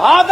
ਆ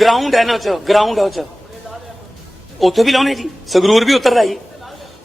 ਗਰਾਊਂਡ ਹੈ ਨਾ ਉਹ ਚ ਗਰਾਊਂਡ ਹੈ ਉਹ ਚ ਉੱਥੇ ਵੀ ਲਾਉਣੇ ਜੀ। ਸੰਗਰੂਰ ਵੀ ਉਤਰਦਾ ਜੀ।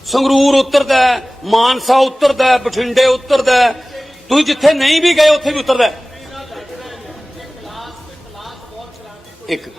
ਸੰਗਰੂਰ ਉਤਰਦਾ ਮਾਨਸਾ ਉਤਰਦਾ ਬਠਿੰਡੇ ਉਤਰਦਾ ਤੁਸੀਂ ਜਿੱਥੇ ਨਹੀਂ ਵੀ ਗਏ, ਉੱਥੇ ਵੀ ਉਤਰਦਾ ਇੱਕ।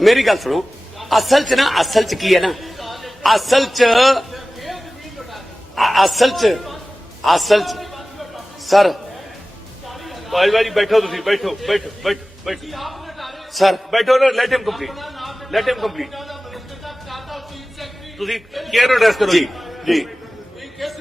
ਮੇਰੀ ਗੱਲ ਸੁਣੋ। ਅਸਲ ਚ ਨਾ, ਅਸਲ ਚ ਕੀ ਹੈ ਨਾ ਅਸਲ ਚ ਅਸਲ ਚ ਅਸਲ ਚ ਸਰ। ਭਾਈ ਭਾਈ ਬੈਠੋ ਤੁਸੀਂ ਬੈਠੋ ਬੈਠੋ ਬੈਠੋ ਬੈਠੋ। ਸਰ। ਬੈਠੋ ਨਾ let him complete let him complete ਤੁਸੀਂ ਕੇਅਰ ਐਡਰੈਸ ਕਰੋ ਜੀ। ਜੀ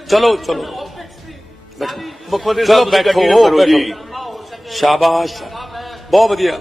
ਚਲੋ ਚਲੋ। ਮੁੱਖ ਮੰਤਰੀ ਸਾਹਿਬ ਬੈਠੋ ਬੈਠੋ। ਸ਼ਾਬਾਸ਼। ਬਹੁਤ ਵਧੀਆ।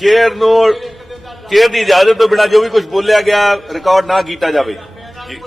ਚੇਅਰ ਨੂੰ ਚੇਅਰ ਦੀ ਇਜਾਜ਼ਤ ਤੋਂ ਬਿਨਾਂ ਜੋ ਵੀ ਕੁਝ ਬੋਲਿਆ ਗਿਆ ਰਿਕਾਰਡ ਨਾ ਕੀਤਾ ਜਾਵੇ। ਜੀ।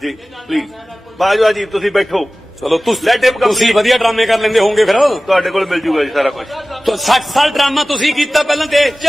ਜੀ ਪਲੀਜ਼ ਬਾਜਵਾ ਜੀ ਤੁਸੀਂ ਬੈਠੋ। ਚਲੋ ਤੁਸੀਂ. ਤੁਸੀਂ ਵਧੀਆ ਡਰਾਮੇ ਕਰ ਲੈਂਦੇ ਹੋਵੋਗੇ ਫਿਰ। ਤੁਹਾਡੇ ਕੋਲ ਮਿਲ ਜੂਗਾ ਜੀ ਸਾਰਾ ਕੁਝ। ਤੋ 60 ਸਾਲ ਡਰਾਮਾ ਤੁਸੀਂ ਕੀਤਾ ਪਹਿਲਾਂ ਦੇਸ਼ 'ਚ।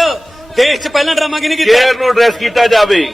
ਦੇਸ਼ 'ਚ ਪਹਿਲਾਂ ਡਰਾਮਾ ਕਿਹਨੇ ਕੀਤਾ? ਚੇਅਰ ਨੂੰ ਐਡਰੈਸ ਕੀਤਾ ਜਾਵੇ।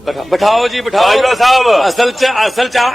ਬਿਠਾ- ਬਿਠਾਓ ਜੀ ਬਿਠਾਓ। ਬਾਜਵਾ ਸਾਹਿਬ। ਅਸਲ 'ਚ ਅਸਲ 'ਚ ਆ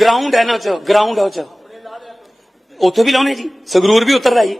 ਗਰਾਊਂਡ ਹੈ ਨਾ ਚ ਗਰਾਊਂਡ ਹੈ ਚ ਉੱਥੇ ਵੀ ਲਾਉਣੇ ਜੀ ਸੰਗਰੂਰ ਵੀ ਉਤਰਦਾ ਜੀ।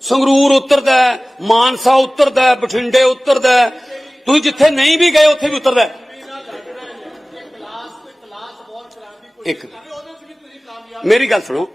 ਸੰਗਰੂਰ ਉਤਰਦਾ ਮਾਨਸਾ ਉਤਰਦਾ ਬਠਿੰਡੇ ਉਤਰਦਾ। ਤੁਸੀਂ ਜਿੱਥੇ ਨਹੀਂ ਵੀ ਗਏ ਉੱਥੇ ਵੀ ਉਤਰਦਾ। ਇੱਕ ਮੇਰੀ ਗੱਲ ਸੁਣੋ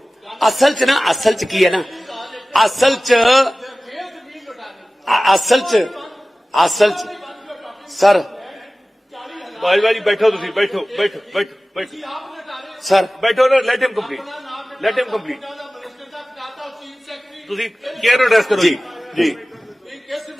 ਅਸਲ ਚ ਨਾ ਅਸਲ ਚ ਕੀ ਹੈ ਨਾ ਅਸਲ ਚ ਅਸਲ ਚ ਅਸਲ ਚ ਸਰ ਭਾਈ ਭਾਈ ਬੈਠੋ ਤੁਸੀਂ ਬੈਠੋ ਬੈਠੋ ਬੈਠੋ ਬੈਠੋ। ਸਰ। ਬੈਠੋ ਨਾ let him complete let him complete ਤੁਸੀਂ ਕੇਅਰ ਐਡਰੈਸ ਕਰੋ ਜੀ। ਜੀ।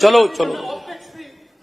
ਚਲੋ ਚਲੋ।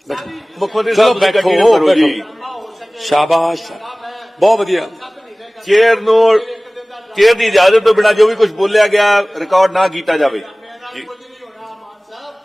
ਬੈਠੋ। ਮੁੱਖ ਮੰਤਰੀ ਚਲੋ ਸਾਹਿਬ ਤੁਸੀਂ ਬੈਠੋ continue ਕਰੋ ਜੀ। ਬੈਠੋ। ਸ਼ਾਬਾਸ਼। ਬਹੁਤ ਵਧੀਆ। ਚੇਅਰ ਨੂੰ ਚੇਅਰ ਦੀ ਇਜਾਜ਼ਤ ਤੋਂ ਬਿਨਾਂ ਜੋ ਵੀ ਕੁਝ ਬੋਲਿਆ ਗਿਆ ਰਿਕਾਰਡ ਨਾ ਕੀਤਾ ਜਾਵੇ। ਜੀ।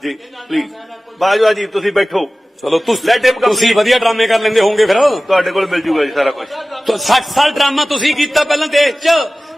ਜੀ ਪਲੀਜ਼ ਬਾਜਵਾ ਜੀ ਤੁਸੀਂ ਬੈਠੋ। ਚਲੋ ਤੁਸੀਂ Let him complete. ਤੁਸੀਂ ਵਧੀਆ ਡਰਾਮੇ ਕਰ ਲੈਂਦੇ ਹੋਵੋਗੇ ਫਿਰ। ਤੁਹਾਡੇ ਕੋਲ ਮਿਲ ਜੂਗਾ ਜੀ ਸਾਰਾ ਕੁਝ ਤੋ 60 ਸਾਲ ਡਰਾਮਾ ਤੁਸੀਂ ਕੀਤਾ ਪਹਿਲਾਂ ਦੇਸ਼ 'ਚ।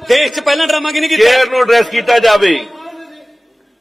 ਦੇਸ਼ 'ਚ ਪਹਿਲਾਂ ਡਰਾਮਾ ਕਿਹਨੇ ਕੀਤਾ? ਚੇਅਰ ਨੂੰ ਐਡਰੈਸ ਕੀਤਾ ਜਾਵੇ।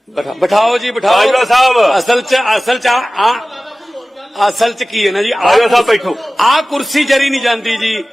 ਬਿਠਾ- ਬਿਠਾਓ ਜੀ ਬਿਠਾਓ। ਬਾਜਵਾ ਸਾਹਿਬ। ਅਸਲ 'ਚ ਅਸਲ 'ਚ ਆ ਆ- ਅਸਲ 'ਚ ਕੀ ਹੈ ਨਾ ਜੀ? ਬਾਜਵਾ ਸਾਹਿਬ ਕੁਰਸੀ- ਬੈਠੋ। ਆਹ ਕੁਰਸੀ ਜਰੀ ਨਹੀਂ ਜਾਂਦੀ ਜੀ।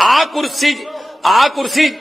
ਆਹ ਕੁਰਸੀ ਆਹ ਕੁਰਸੀ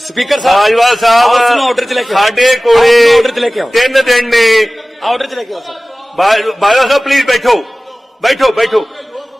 ਸਪੀਕਰ ਸਾਹਿਬ ਬਾਜਵਾ ਹਾਊਸ ਨੂੰ ਆਰਡਰ 'ਚ ਲੈ ਸਾਹਿਬ ਕੇ ਆਓ। ਸਾਡੇ ਹਾਊਸ ਨੂੰ ਕੋਲੇ ਆਰਡਰ 'ਚ ਲੈ ਕੇ ਆਓ। ਤਿੰਨ ਦਿਨ ਨੇ। ਆਰਡਰ 'ਚ ਲੈ ਕੇ ਆਓ ਸਰ। ਬਾਜਵਾ ਸਾਹਿਬ ਪਲੀਜ਼ ਬੈਠੋ। ਬੈਠੋ ਬੈਠੋ।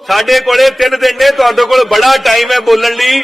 ਸਾਡੇ ਕੋਲੇ ਤਿੰਨ ਦਿਨ ਨੇ, ਤੁਹਾਡੇ ਕੋਲ ਬੜਾ ਟਾਈਮ ਹੈ ਬੋਲਣ ਲਈ।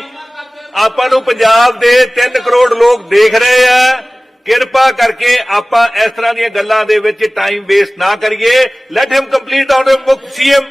ਆਪਾਂ ਨੂੰ ਪੰਜਾਬ ਦੇ 3 ਕਰੋੜ ਲੋਕ ਦੇਖ ਰਹੇ ਆ। ਕਿਰਪਾ ਕਰਕੇ ਆਪਾਂ ਇਸ ਤਰ੍ਹਾਂ ਦੀਆਂ ਗੱਲਾਂ ਦੇ ਵਿੱਚ ਟਾਈਮ ਵੇਸਟ ਨਾ ਕਰੀਏ। ਲੈਟ ਹਿਮ ਕੰਪਲੀਟ ਆਨ ਮੁੱਖ ਸੀਐਮ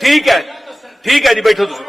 ਠੀਕ ਹੈ। ਠੀਕ ਹੈ ਜੀ, ਬੈਠੋ ਤੁਸੀਂ।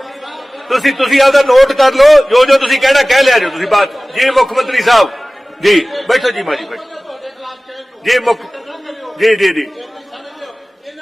ਤੁਸੀਂ ਤੁਸੀਂ ਆਪਦਾ ਨੋਟ ਕਰ ਲਓ। ਜੋ ਜੋ ਤੁਸੀਂ ਕਹਿਣਾ, ਕਹਿ ਲਿਆ ਜੋ ਤੁਸੀਂ ਬਾਤ ਜੀ, ਮੁੱਖ ਮੰਤਰੀ ਸਾਹਿਬ। ਜੀ, ਬੈਠੋ ਜੀ ਮਾਜੀ, ਬੈਠੋ। ਜੀ, ਮੁੱਖ ਜੀ ਜੀ ਜੀ।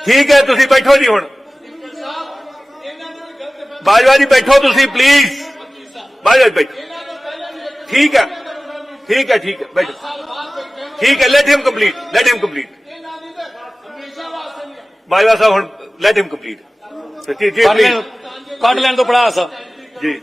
ਠੀਕ ਹੈ ਤੁਸੀਂ ਬੈਠੋ ਜੀ ਹੁਣ। ਬਾਜਵਾ ਜੀ ਬੈਠੋ ਤੁਸੀਂ ਪਲੀਜ਼ ਬਾਜਵਾ ਜੀ ਬੈਠੋ। ਠੀਕ ਹੈ ਠੀਕ ਹੈ ਠੀਕ ਹੈ ਬੈਠੋ। ਠੀਕ ਹੈ let him complete let him complete Bajwa ਸਾਹਿਬ ਹੁਣ ਲੈਟ ਹਿਮ ਕੰਪਲੀਟ ਜੀ ਜੀ ਕੱਢ ਲੈਣ please। ਕੱਢ ਲੈਣ ਤੋਂ ਪੜਾਸ। ਜੀ।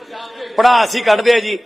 ਪੜਾਸ ਹੀ ਕੱਢਦੇ ਆ ਜੀ।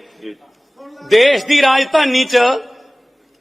ਦੇਸ਼ ਦੀ ਰਾਜਧਾਨੀ 'ਚ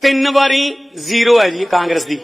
ਤਿੰਨ ਵਾਰੀ ਜ਼ੀਰੋ ਹੈ ਜੀ ਕਾਂਗਰਸ ਦੀ।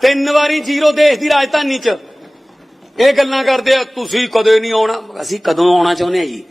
ਤਿੰਨ ਵਾਰੀ ਜ਼ੀਰੋ ਦੇਸ਼ ਦੀ ਰਾਜਧਾਨੀ 'ਚ। ਇਹ ਗੱਲਾਂ ਕਰਦੇ ਆ, ਤੁਸੀਂ ਕਦੇ ਨਹੀਂ ਆਉਣਾ। ਅਸੀਂ ਕਦੋਂ ਆਉਣਾ ਚਾਹੁੰਦੇ ਆ ਜੀ?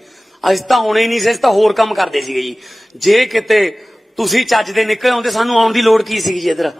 ਅਸੀਂ ਤਾਂ ਆਉਣੇ ਹੀ ਨਹੀਂ ਸੀ, ਅਸੀਂ ਤਾਂ ਹੋਰ ਕੰਮ ਕਰਦੇ ਸੀਗੇ ਜੀ। ਜੇ ਕਿਤੇ ਤੁਸੀਂ ਚੱਜ ਦੇ ਨਿਕਲ ਆਉਂਦੇ, ਸਾਨੂੰ ਆਉਣ ਦੀ ਲੋੜ ਕੀ ਸੀ ਜੀ ਇਧਰ?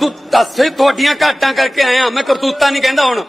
ਤੂੰ ਦੱਸੇ, ਤੁਹਾਡੀਆਂ ਘਾਟਾਂ ਕਰਕੇ ਆਇਆ, ਮੈਂ ਕਰਤੂਤਾ ਨਹੀਂ ਕਹਿੰਦਾ ਹੁਣ।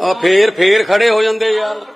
ਆ ਫੇਰ ਫੇਰ ਖੜੇ ਹੋ ਜਾਂਦੇ ਯਾਰ।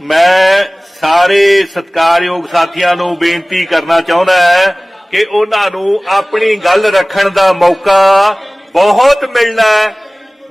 ਮੈਂ ਸਾਰੇ ਸਤਿਕਾਰਯੋਗ ਸਾਥੀਆਂ ਨੂੰ ਬੇਨਤੀ ਕਰਨਾ ਚਾਹੁੰਦਾ ਹੈ ਕਿ ਉਹਨਾਂ ਨੂੰ ਆਪਣੀ ਗੱਲ ਰੱਖਣ ਦਾ ਮੌਕਾ ਬਹੁਤ ਮਿਲਣਾ ਹੈ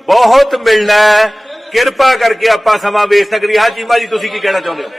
ਬਹੁਤ ਮਿਲਣਾ ਹੈ। ਕਿਰਪਾ ਕਰਕੇ ਆਪਾਂ ਸਮਾਂ ਵੇਚ ਸਕਰੀ ਹਾਂ ਚੀਮਾ ਜੀ ਤੁਸੀਂ ਕੀ ਕਹਿਣਾ ਚਾਹੁੰਦੇ ਹੋ?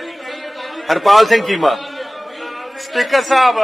ਹਰਪਾਲ ਸਿੰਘ ਚੀਮਾ। ਸਪੀਕਰ ਸਾਹਿਬ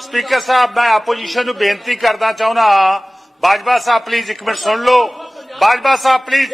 ਸਪੀਕਰ ਸਾਹਿਬ ਮੈਂ ਆਪੋਜੀਸ਼ਨ ਨੂੰ ਬੇਨਤੀ ਕਰਨਾ ਚਾਹੁੰਦਾ ਬਾਜਵਾ ਸਾਹਿਬ ਪਲੀਜ਼ ਇੱਕ ਮਿੰਟ ਸੁਣ ਲਓ। ਬਾਜਵਾ ਸਾਹਿਬ ਪਲੀਜ਼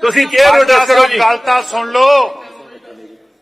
ਤੁਸੀਂ ਚੇਅਰ ਦੱਸ ਕਰੋ ਜੀ। ਗੱਲ ਤਾਂ ਸੁਣ ਲਓ।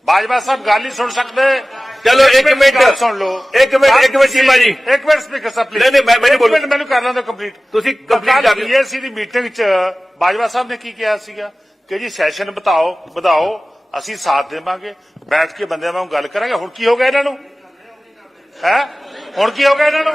ਬਾਜਵਾ ਸਾਹਿਬ ਗੱਲ ਨਹੀਂ ਸੁਣ ਸਕਦੇ? ਚਲੋ ਇੱਕ ਮਿੰਟ ਗੱਲ ਸੁਣ ਲਓ। ਇੱਕ ਮਿੰਟ ਇੱਕ ਮਿੰਟ ਚੀਮਾ ਜੀ। ਇੱਕ ਮਿੰਟ ਸਪੀਕਰ ਸਾਹਿਬ ਪਲੀਜ਼ ਨਹੀਂ, ਨਹੀਂ, ਮੈਂ- ਮੈਂ ਨਹੀਂ ਬੋਲੂ। ਮੈਨੂੰ ਕਰ ਲੈਂਦੇ ਕੰਪਲੀਟ ਤੁਸੀਂ complete ਕਰ ਲਿਓ। ਬੀਐਸਸੀ ਦੀ ਮੀਟਿੰਗ 'ਚ ਬਾਜਵਾ ਸਾਹਿਬ ਨੇ ਕੀ ਕਿਹਾ ਸੀਗਾ? ਕਿ ਜੀ ਸੈਸ਼ਨ ਬਤਾਓ ਵਧਾਓ ਅਸੀਂ ਸਾਥ ਦੇਵਾਂਗੇ ਬੈਠ ਕੇ ਬੰਦਿਆਂ ਵਾਂਗ ਗੱਲ ਕਰਾਂਗੇ। ਹੁਣ ਕੀ ਹੋ ਗਿਆ ਇਹਨਾਂ ਨੂੰ? ਹੈ? ਹੁਣ ਕੀ ਹੋ ਗਿਆ ਇਹਨਾਂ ਨੂੰ?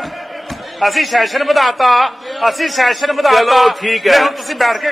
ਅਸੀਂ ਸੈਸ਼ਨ ਵਧਾਤਾ ਅਸੀਂ ਸੈਸ਼ਨ ਵਧਾਤਾ। ਚਲੋ, ਠੀਕ ਹੈ। ਹੁਣ ਤੁਸੀਂ ਬੈਠ ਕੇ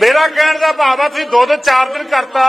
ਮੇਰਾ ਕਹਿਣ ਦਾ ਭਾਵ ਆ ਤੁਸੀਂ ਦੋ ਦੋ ਚਾਰ ਦਿਨ ਕਰਤਾ।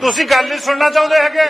ਤੁਸੀਂ ਗੱਲ ਨਹੀਂ ਸੁਣਨਾ ਚਾਹੁੰਦੇ ਹੈਗੇ?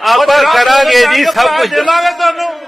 ਆਪਾਂ ਕਰਾਂਗੇ ਜੀ ਤੁਹਾਨੂੰ ਸਭ ਕੁਝ। ਦੇਵਾਂਗੇ ਤੁਹਾਨੂੰ।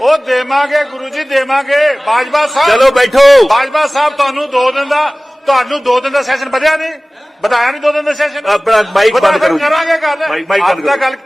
ਉਹ ਦੇਵਾਂਗੇ ਗੁਰੂ ਜੀ ਦੇਵਾਂਗੇ। ਬਾਜਵਾ ਸਾਹਿਬ ਚਲੋ ਬੈਠੋ। ਬਾਜਵਾ ਸਾਹਿਬ ਤੁਹਾਨੂੰ ਦੋ ਦਿਨ ਦਾ ਤੁਹਾਨੂੰ ਦੋ ਦਿਨ ਦਾ ਸੈਸ਼ਨ ਵਧਿਆ ਨਹੀਂ? ਵਧਾਇਆ ਨਹੀਂ ਦੋ ਦਿਨ ਦਾ ਸੈਸ਼ਨ ਆਪਣਾ ਮਾਈਕ ਬੰਦ ਕਰੋ। ਕਰਾਂਗੇ ਗੱਲ। ਮਾਈਕ- ਬੰਦ ਅੱਜ ਦਾ ਕਰੋ। ਗੱਲ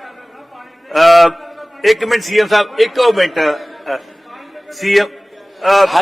ਇੱਕ ਮਿੰਟ ਸੀਐਮ ਸਾਹਿਬ ਇੱਕੋ ਮਿੰਟ। ਸੀਐਮ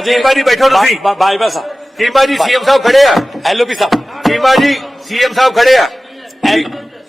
ਚੀਮਾ ਜੀ ਬੈਠੋ ਤੁਸੀਂ। ਬਾਜਵਾ ਸਾਹਿਬ। ਚੀਮਾ ਜੀ ਸੀਐਮ ਸਾਹਿਬ ਖੜੇ ਆ? ਐਲਓਪੀ ਸਾਹਿਬ। ਚੀਮਾ ਜੀ ਸੀਐਮ ਸਾਹਿਬ ਖੜੇ ਆ?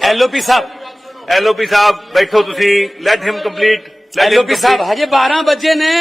ਐਲਓਪੀ ਸਾਹਿਬ। ਐਲਓਪੀ ਸਾਹਿਬ ਬੈਠੋ ਤੁਸੀਂ। ਲੈਟ ਹਿਮ ਕੰਪਲੀਟ ਐਲਓਪੀ ਸਾਹਿਬ ਹਜੇ 12 ਵਜੇ ਨੇ।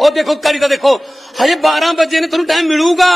ਉਹ ਦੇਖੋ ਕਰੀ ਤਾਂ ਦੇਖੋ। ਹਜੇ 12 ਵਜੇ ਨੇ ਤੁਹਾਨੂੰ ਟਾਈਮ ਮਿਲੂਗਾ।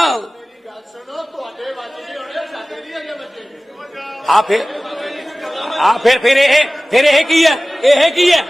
ਆ ਫਿਰ ਆ ਫਿਰ ਫਿਰ ਇਹ ਫਿਰ ਇਹ ਕੀ ਹੈ? ਇਹ ਕੀ ਹੈ?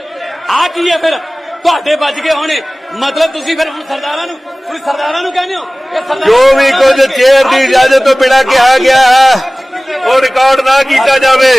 ਆ ਕੀ ਹੈ ਫਿਰ? ਤੁਹਾਡੇ ਵੱਜ ਗਏ ਹੋਣੇ। ਮਤਲਬ ਤੁਸੀਂ ਫਿਰ ਹੁਣ ਸਰਦਾਰਾਂ ਨੂੰ ਤੁਸੀਂ ਸਰਦਾਰਾਂ ਨੂੰ ਕਹਿੰਦੇ ਹੋ ਇਹ ਸਰਦਾਰ ਜੋ ਵੀ ਕੁਝ ਚੇਅਰ ਦੀ ਇਜਾਜ਼ਤ ਤੋਂ ਬਿਨਾਂ ਕਿਹਾ ਗਿਆ ਹੈ ਉਹ ਰਿਕਾਰਡ ਨਾ ਕੀਤਾ ਜਾਵੇ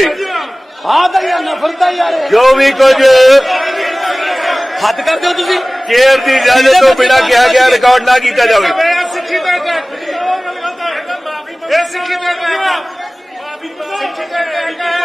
ਆ ਤਾਂ ਯਾਰ ਨਫ਼ਰਤ ਹੈ ਯਾਰ ਇਹ। ਜੋ ਵੀ ਕੁਝ ਹੱਦ ਕਰਦੇ ਹੋ ਤੁਸੀਂ ਚੇਅਰ ਦੀ ਇਜਾਜ਼ਤ ਤੋਂ ਬਿਨਾਂ ਕਿਹਾ ਗਿਆ ਰਿਕਾਰਡ ਨਾ ਕੀਤਾ ਜਾਵੇ ਇਹ ਸਿੱਖੀ ਦਾ ਅਟੈਕ ਇਹ ਸਿੱਖੀ ਦਾ ਅਟੈਕ ਸਿੱਖੀ ਦਾ ਅਟੈਕ ਹੈ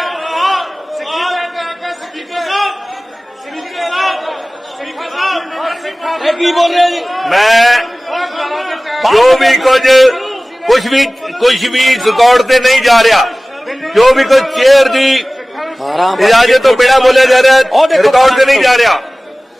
ਸਿੱਖੀ ਦਾ ਅਟੈਕ ਹੈ ਸਿੱਖੀ ਦਾ ਸਿੱਖੀ ਦਾ ਸਿੱਖੀ ਇਹ ਕੀ ਬੋਲ ਰਹੇ ਜੀ? ਮੈਂ ਜੋ ਵੀ ਕੁਝ ਕੁਝ ਵੀ ਕੁਝ ਵੀ ਰਿਕਾਰਡ ਤੇ ਨਹੀਂ ਜਾ ਰਿਹਾ ਜੋ ਵੀ ਕੁਝ ਚੇਅਰ ਦੀ ਇਜਾਜ਼ਤ ਤੋਂ ਬਿਨਾਂ ਬੋਲਿਆ ਜਾ ਰਿਹਾ ਰਿਕਾਰਡ ਤੇ ਨਹੀਂ ਜਾ ਰਿਹਾ।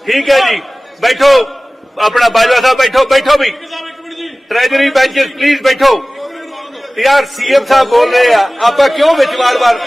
ਠੀਕ ਹੈ ਜੀ ਬੈਠੋ ਆਪਣਾ ਬਾਜਵਾ ਸਾਹਿਬ ਬੈਠੋ ਬੈਠੋ ਵੀ। ਟ੍ਰੈਜਰੀ ਬੈਂਚਸ ਪਲੀਜ਼ ਬੈਠੋ। ਯਾਰ ਸੀਐਮ ਸਾਹਿਬ ਬੋਲ ਰਹੇ ਆ ਆਪਾਂ ਕਿਉਂ ਵਿੱਚ ਵਾਰ-ਵਾਰ?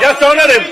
ਜਸਟ ਆਨਰ ਹਿਮ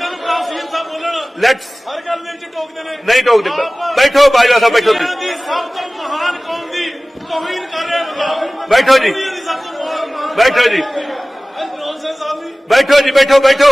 ਲੈਟਸ ਹਰ ਗੱਲ ਦੇ ਵਿੱਚ ਟੋਕਦੇ ਨੇ। ਨਹੀਂ ਟੋਕਦੇ ਬੈਠੋ ਬਾਜਵਾ ਸਾਹਿਬ ਬੈਠੋ ਤੁਸੀਂ ਦੀ ਸਭ ਤੋਂ ਮਹਾਨ ਕੌਮ ਦੀ ਤੋਹੀਨ ਕਰ ਰਿਹਾ ਬੰਦਾ ਬੈਠੋ ਜੀ। ਇਹਦੀ ਸਭ ਤੋਂ ਮਹਾਨ ਬੈਠੋ ਜੀ। ਨੌਨਸੈਂਸ ਬੈਠੋ ਜੀ ਬੈਠੋ ਬੈਠੋ।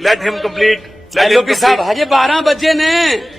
ਲੈਟ ਹਿਮ ਕੰਪਲੀਟ ਐਲਓਪੀ ਸਾਹਿਬ ਹਜੇ 12 ਵਜੇ ਨੇ।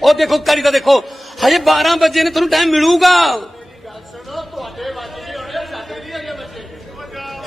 ਉਹ ਦੇਖੋ ਕਰੀ ਤਾਂ ਦੇਖੋ। ਹਜੇ 12 ਵਜੇ ਨੇ ਤੁਹਾਨੂੰ ਟਾਈਮ ਮਿਲੂਗਾ।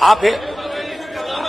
ਆ ਫਿਰ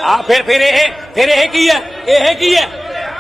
ਆ ਫਿਰ ਫਿਰ ਇਹ ਫਿਰ ਇਹ ਕੀ ਹੈ? ਇਹ ਕੀ ਹੈ?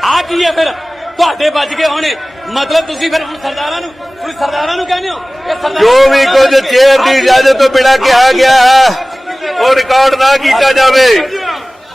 ਆ ਕੀ ਹੈ ਫਿਰ? ਤੁਹਾਡੇ ਵੱਜ ਗਏ ਹੋਣੇ। ਮਤਲਬ ਤੁਸੀਂ ਫਿਰ ਹੁਣ ਸਰਦਾਰਾਂ ਨੂੰ ਤੁਸੀਂ ਸਰਦਾਰਾਂ ਨੂੰ ਕਹਿੰਦੇ ਹੋ? ਇਹ ਸਰਦਾਰ ਜੋ ਵੀ ਕੁਝ ਚੇਅਰ ਦੀ ਇਜਾਜ਼ਤ ਤੋਂ ਬਿਨਾਂ ਕਿਹਾ ਗਿਆ ਹੈ ਉਹ ਰਿਕਾਰਡ ਨਾ ਕੀਤਾ ਜਾਵੇ।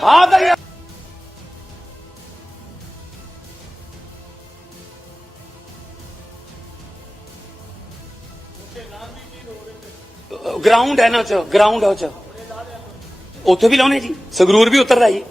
ਆ ਤਾਂ ਗਰਾਊਂਡ ਹੈ ਨਾ ਚ ਗਰਾਊਂਡ ਹੈ ਚ। ਉੱਥੇ ਵੀ ਲਾਉਣੇ ਜੀ ਸੰਗਰੂਰ ਵੀ ਉਤਰਦਾ ਜੀ।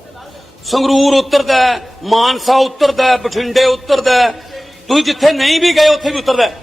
ਸੰਗਰੂਰ ਉਤਰਦਾ ਹੈ, ਮਾਨਸਾ ਉਤਰਦਾ ਹੈ, ਬਠਿੰਡੇ ਉਤਰਦਾ। ਹੈ। ਤੁਸੀਂ ਜਿੱਥੇ ਨਹੀਂ ਵੀ ਗਏ ਉੱਥੇ ਵੀ ਉਤਰਦਾ। ਹੈ।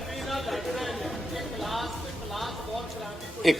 ਇੱਕ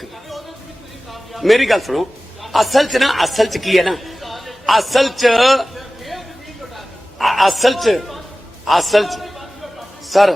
ਮੇਰੀ ਗੱਲ ਸੁਣੋ ਅਸਲ ਚ ਨਾ ਅਸਲ ਚ ਕੀ ਹੈ ਨਾ ਅਸਲ ਚ ਅ- ਅਸਲ ਚ ਅਸਲ ਚ ਸਰ।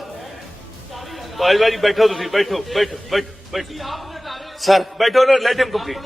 ਬਾਜਵਾ ਜੀ ਬੈਠੋ ਤੁਸੀਂ ਬੈਠੋ ਬੈਠੋ ਬੈਠੋ ਸਰ ਬੈਠੋ। ਬੈਠੋ ਬੈਠੋ ਬੈਠੋ ਬੈਠੋ ਬੈਠੋ ਨਾ let him complete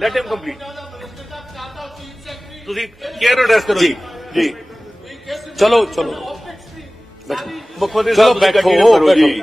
let him complete ਤੁਸੀਂ ਕੇਅਰ ਐਡਰੈਸ ਕਰੋ ਜੀ। ਜੀ ਚਲੋ ਚਲੋ। ਬੈਠੋ ਮੁੱਖ ਮੰਤਰੀ ਚਲੋ ਸਾਹਿਬ ਬੈਠੋ ਕਰੋ ਜੀ।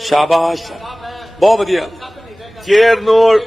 ਸ਼ਾਬਾਸ਼। ਬਹੁਤ ਵਧੀਆ। ਚੇਅਰ ਨੂੰ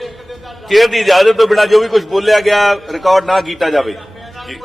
ਚੇਅਰ ਦੀ ਇਜਾਜ਼ਤ ਤੋਂ ਬਿਨਾਂ ਜੋ ਵੀ ਕੁਝ ਬੋਲਿਆ ਗਿਆ ਰਿਕਾਰਡ ਨਾ ਕੀਤਾ ਜਾਵੇ। ਜੀ।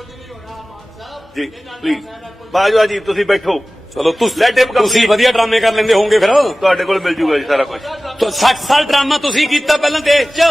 ਜੀ ਪਲੀਜ਼ ਬਾਜਵਾ ਜੀ ਤੁਸੀਂ ਬੈਠੋ। ਚਲੋ ਤੁਸੀਂ. ਤੁਸੀਂ ਵਧੀਆ ਡਰਾਮੇ ਕਰ ਲੈਂਦੇ ਹੋਵੋਗੇ ਫਿਰ ਤੁਹਾਡੇ ਕੋਲ ਮਿਲ ਜੂਗਾ ਜੀ ਸਾਰਾ ਕੁਝ ਤੋ 60 ਸਾਲ ਡਰਾਮਾ ਤੁਸੀਂ ਕੀਤਾ ਪਹਿਲਾਂ ਦੇਸ਼ 'ਚ।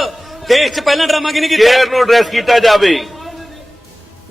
ਦੇਸ਼ 'ਚ ਪਹਿਲਾਂ ਡਰਾਮਾ ਕਿਹਨੇ ਕੀਤਾ? ਚੇਅਰ ਨੂੰ ਐਡਰੈਸ ਕੀਤਾ ਜਾਵੇ।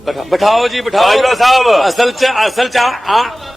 ਬਿਠਾ- ਬਿਠਾਓ ਜੀ ਬਿਠਾਓ ਬਾਜਵਾ ਸਾਹਿਬ। ਅਸਲ 'ਚ ਅਸਲ 'ਚ ਆ ਆ-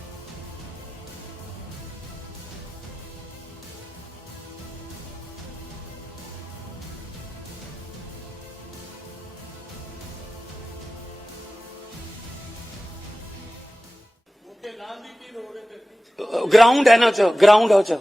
ਗਰਾਊਂਡ ਹੈ ਨਾ ਚ ਗਰਾਊਂਡ ਹੈ ਉਹ ਚ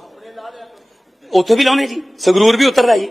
ਉੱਥੇ ਵੀ ਲਾਉਣੇ ਜੀ ਸੰਗਰੂਰ ਵੀ ਉਤਰਦਾ ਜੀ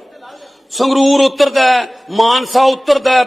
ਸੰਗਰੂਰ ਉਤਰਦਾ ਹੈ, ਮਾਨਸਾ ਉਤਰਦਾ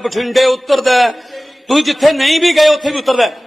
ਹੈ, ਬਠਿੰਡੇ ਉਤਰਦਾ ਹੈ। ਤੁਸੀਂ ਜਿੱਥੇ ਨਹੀਂ ਵੀ ਗਏ ਉੱਥੇ ਵੀ ਉਤਰਦਾ ਹੈ।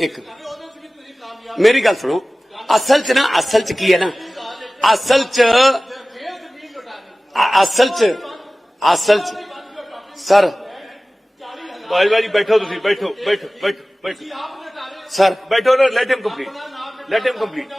ਇੱਕ ਮੇਰੀ ਗੱਲ ਸੁਣੋ ਅਸਲ ਚ ਨਾ ਅਸਲ ਚ ਕੀ ਹੈ ਨਾ ਅਸਲ ਚ ਅ- ਅਸਲ ਚ ਅਸਲ ਚ ਸਰ ਬਾਜਵਾ ਜੀ ਬੈਠੋ ਤੁਸੀਂ ਬੈਠੋ ਬੈਠੋ ਬੈਠੋ ਬੈਠੋ ਸਰ ਬੈਠੋ ਨਾ let him complete let him complete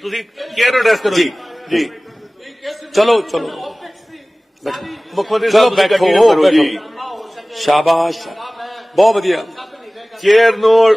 ਤੁਸੀਂ ਕੇਅਰ ਐਡਰੈਸ ਕਰੋ ਜੀ ਜੀ ਚਲੋ ਚਲੋ ਮੁੱਖ ਮੰਤਰੀ ਚਲੋ ਸਾਹਿਬ ਤੁਸੀਂ ਬੈਠੋ continue ਕਰੋ ਜੀ। ਬੈਠੋ। ਸ਼ਾਬਾਸ਼। ਬਹੁਤ ਵਧੀਆ। ਚੇਅਰ ਨੂੰ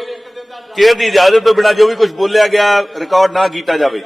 ਚੇਅਰ ਦੀ ਇਜਾਜ਼ਤ ਤੋਂ ਬਿਨਾਂ ਜੋ ਵੀ ਕੁਝ ਬੋਲਿਆ ਗਿਆ ਰਿਕਾਰਡ ਨਾ ਕੀਤਾ ਜਾਵੇ।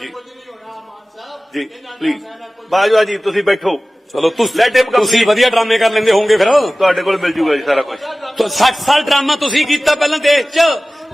ਜੀ। ਜੀ ਪਲੀਜ਼ ਬਾਜਵਾ ਜੀ ਤੁਸੀਂ ਬੈਠੋ। ਚਲੋ Let him ਤੁਸੀਂ complete. ਤੁਸੀਂ ਵਧੀਆ ਡਰਾਮੇ ਕਰ ਲੈਂਦੇ ਹੋਵੋਗੇ ਫਿਰ। ਤੁਹਾਡੇ ਕੋਲ ਮਿਲ ਜੂਗਾ ਜੀ ਸਾਰਾ ਕੁਝ ਤੋ 60 ਸਾਲ ਡਰਾਮਾ ਤੁਸੀਂ ਕੀਤਾ ਪਹਿਲਾਂ ਦੇਸ਼ 'ਚ।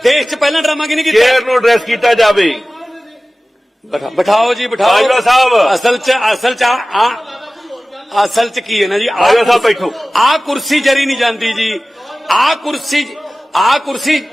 ਦੇਸ਼ 'ਚ ਪਹਿਲਾਂ ਡਰਾਮਾ ਕਿਹਨੇ ਕੀਤਾ? ਚੇਅਰ ਨੂੰ ਐਡਰੈਸ ਕੀਤਾ ਜਾਵੇ। ਬਿਠਾ- ਬਿਠਾਓ ਜੀ ਬਿਠਾਓ। ਬਾਜਵਾ ਸਾਹਿਬ। ਅਸਲ 'ਚ ਅਸਲ 'ਚ ਆ ਅਸਲ 'ਚ ਕੀ ਹੈ ਨਾ ਜੀ? ਬਾਜਵਾ ਸਾਹਿਬ ਬੈਠੋ। ਆਹ ਕੁਰਸੀ ਜਰੀ ਨਹੀਂ ਜਾਂਦੀ ਜੀ। ਆਹ ਕੁਰਸੀ ਆਹ ਕੁਰਸੀ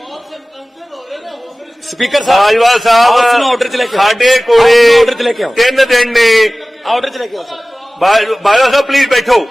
ਸਪੀਕਰ ਸਾਹਿਬ ਬਾਜਵਾ ਹਾਊਸ ਨੂੰ ਆਰਡਰ 'ਚ ਲੈ ਸਾਹਿਬ ਕੇ। ਸਾਡੇ ਕੋਲੇ ਆਰਡਰ 'ਚ ਲੈ ਕੇ ਆਓ। ਤਿੰਨ ਦਿਨ ਨੇ। ਆਰਡਰ 'ਚ ਲੈ ਕੇ ਆਓ ਸਰ। ਬਾਜ- ਬਾਜਵਾ ਸਾਹਿਬ ਪਲੀਜ਼ ਬੈਠੋ।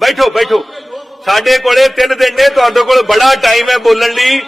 ਬੈਠੋ ਬੈਠੋ। ਸਾਡੇ ਕੋਲੇ ਤਿੰਨ ਦਿਨ ਨੇ। ਤੁਹਾਡੇ ਕੋਲ ਬੜਾ ਟਾਈਮ ਹੈ ਬੋਲਣ ਲਈ।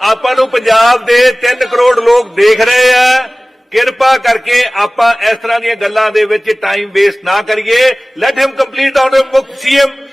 ਆਪਾਂ ਨੂੰ ਪੰਜਾਬ ਦੇ 3 ਕਰੋੜ ਲੋਕ ਦੇਖ ਰਹੇ ਆ ਕਿਰਪਾ ਕਰਕੇ ਆਪਾਂ ਇਸ ਤਰ੍ਹਾਂ ਦੀਆਂ ਗੱਲਾਂ ਦੇ ਵਿੱਚ ਟਾਈਮ ਵੇਸਟ ਨਾ ਕਰੀਏ। ਲੈਟ ਹਿਮ ਕੰਪਲੀਟ ਆਨ ਮੁੱਖ ਸੀਐਮ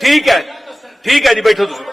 ਠੀਕ ਹੈ। ਠੀਕ ਹੈ ਜੀ, ਬੈਠੋ ਤੁਸੀਂ।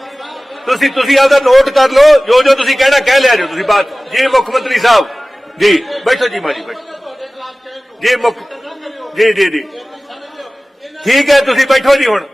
ਤੁਸੀਂ ਤੁਸੀਂ ਆਪਦਾ ਨੋਟ ਕਰ ਲਓ, ਜੋ ਜੋ ਤੁਸੀਂ ਕਹਿਣਾ, ਕਹਿ ਲਿਆ ਜੋ ਤੁਸੀਂ ਬਾਤ ਜੀ, ਮੁੱਖ ਮੰਤਰੀ ਸਾਹਿਬ, ਜੀ, ਬੈਠੋ ਜੀ ਮਾਜੀ, ਬੈਠੋ। ਜੀ, ਮੁੱਖ, ਜੀ ਜੀ ਜੀ। ਠੀਕ ਹੈ, ਤੁਸੀਂ ਬੈਠੋ ਜੀ ਹੁਣ।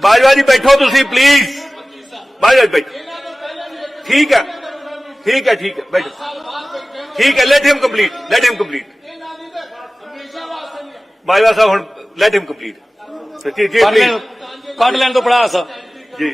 ਬਾਜਵਾ ਜੀ, ਬੈਠੋ ਤੁਸੀਂ ਪਲੀਜ਼ ਬਾਜਵਾ ਜੀ, ਬੈਠੋ। ਠੀਕ ਹੈ। ਠੀਕ ਹੈ ਠੀਕ ਹੈ ਬੈਠੋ। ਠੀਕ ਹੈ let him complete let him complete Bajwa ਸਾਹਿਬ ਹੁਣ ਲੈਟ ਹਿਮ ਕੰਪਲੀਟ ਜੀ ਜੀ ਕੱਢ ਲੈਣ ਤੋਂ ਪੜਾਸ। ਜੀ।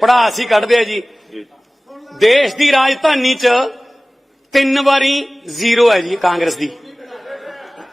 ਪੜਾਸ ਹੀ ਕੱਢਦੇ ਆ ਜੀ। ਜੀ। ਦੇਸ਼ ਦੀ ਰਾਜਧਾਨੀ 'ਚ ਤਿੰਨ ਵਾਰੀ ਜ਼ੀਰੋ ਹੈ ਜੀ ਕਾਂਗਰਸ ਦੀ।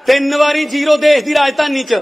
ਤਿੰਨ ਵਾਰੀ ਜ਼ੀਰੋ ਦੇਸ਼ ਦੀ ਰਾਜਧਾਨੀ 'ਚ।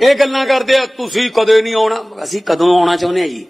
ਇਹ ਗੱਲਾਂ ਕਰਦੇ ਆ ਤੁਸੀਂ ਕਦੇ ਨਹੀਂ ਆਉਣਾ? ਅਸੀਂ ਕਦੋਂ ਆਉਣਾ ਚਾਹੁੰਦੇ ਆ ਜੀ?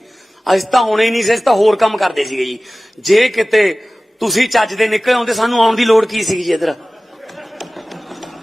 ਅਸੀਂ ਤਾਂ ਆਉਣੇ ਹੀ ਨਹੀਂ ਸੀ, ਅਸੀਂ ਤਾਂ ਹੋਰ ਕੰਮ ਕਰਦੇ ਸੀਗੇ ਜੀ। ਜੇ ਕਿਤੇ ਤੁਸੀਂ ਚੱਜ ਦੇ ਨਿਕਲ ਆਉਂਦੇ ਸਾਨੂੰ ਆਉਣ ਦੀ ਲੋੜ ਕੀ ਸੀ ਜੀ ਇਧਰ?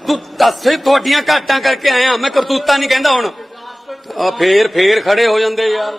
ਤੂੰ ਦੱਸੇ, ਤੁਹਾਡੀਆਂ ਘਾਟਾਂ ਕਰਕੇ ਆਇਆ, ਮੈਂ ਕਰਤੂਤਾ ਨਹੀਂ ਕਹਿੰਦਾ ਹੁਣ। ਆ ਫੇਰ ਫੇਰ ਖੜੇ ਹੋ ਜਾਂਦੇ ਯਾਰ।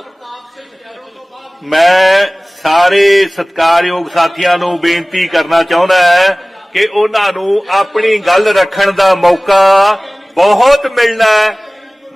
ਮੈਂ ਸਾਰੇ ਸਤਿਕਾਰਯੋਗ ਸਾਥੀਆਂ ਨੂੰ ਬੇਨਤੀ ਕਰਨਾ ਚਾਹੁੰਦਾ ਹੈ ਕਿ ਉਹਨਾਂ ਨੂੰ ਆਪਣੀ ਗੱਲ ਰੱਖਣ ਦਾ ਮੌਕਾ ਬਹੁਤ ਮਿਲਣਾ ਹੈ,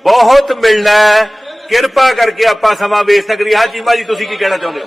ਬਹੁਤ ਮਿਲਣਾ ਹੈ। ਕਿਰਪਾ ਕਰਕੇ ਆਪਾਂ ਸਮਾਂ ਵੇਚ ਸਕਦੀ ਹਾਂ। ਚੀਮਾ ਜੀ ਤੁਸੀਂ ਕੀ ਕਹਿਣਾ ਚਾਹੁੰਦੇ ਹੋ?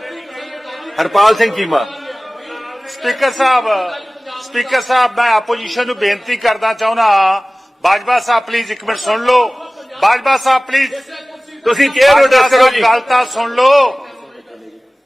ਹਰਪਾਲ ਸਿੰਘ ਚੀਮਾ। ਸਪੀਕਰ ਸਾਹਿਬ ਸਪੀਕਰ ਸਾਹਿਬ ਮੈਂ ਆਪੋਜੀਸ਼ਨ ਨੂੰ ਬੇਨਤੀ ਕਰਨਾ ਚਾਹੁੰਦਾ ਬਾਜਵਾ ਸਾਹਿਬ ਪਲੀਜ਼ ਇੱਕ ਮਿੰਟ ਸੁਣ ਲਓ। ਬਾਜਵਾ ਸਾਹਿਬ ਪਲੀਜ਼ ਤੁਸੀਂ ਚੇਅਰ ਦੱਸ ਕਰੋ ਜੀ। ਗੱਲ ਤਾਂ ਸੁਣ ਲਓ।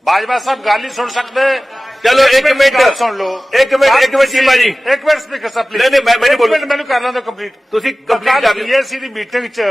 ਬਾਜਵਾ ਸਾਹਿਬ ਗੱਲ ਨਹੀਂ ਸੁਣ ਸਕਦੇ? ਚਲੋ ਇੱਕ ਮਿੰਟ ਗੱਲ ਸੁਣ ਲਓ। ਇੱਕ ਮਿੰਟ ਇੱਕ ਮਿੰਟ ਚੀਮਾ ਜੀ। ਇੱਕ ਮਿੰਟ ਸਪੀਕਰ ਸਾਹਿਬ ਪਲੀਜ਼ ਨਹੀਂ, ਨਹੀਂ, ਮੈਂ- ਮੈਂ ਮਿੰਟ ਬੋਲੂ। ਮੈਨੂੰ ਕਰ ਲੈਂਦਾ ਕੰਪਲੀਟ ਤੁਸੀਂ complete ਕਰ ਲਿਓ। ਬੀਐਸਸੀ ਦੀ ਮੀਟਿੰਗ 'ਚ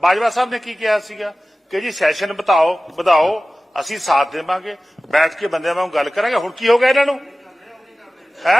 ਬਾਜਵਾ ਸਾਹਿਬ ਨੇ ਕੀ ਕਿਹਾ ਸੀਗਾ? ਕਿ ਜੀ ਸੈਸ਼ਨ ਬਤਾਓ ਵਧਾਓ ਅਸੀਂ ਸਾਥ ਦੇਵਾਂਗੇ ਬੈਠ ਕੇ ਬੰਦਿਆਂ ਵਾਂਗ ਗੱਲ ਕਰਾਂਗੇ। ਹੁਣ ਕੀ ਹੋ ਗਿਆ ਇਹਨਾਂ ਨੂੰ? ਹੈ?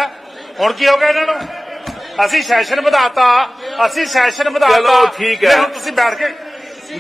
ਹੁਣ ਕੀ ਹੋ ਗਿਆ ਇਹਨਾਂ ਨੂੰ? ਅਸੀਂ ਸੈਸ਼ਨ ਵਧਾਤਾ ਅਸੀਂ ਸੈਸ਼ਨ ਵਧਾਤਾ। ਚਲੋ, ਠੀਕ ਹੈ। ਹੁਣ ਤੁਸੀਂ ਬੈਠ ਕੇ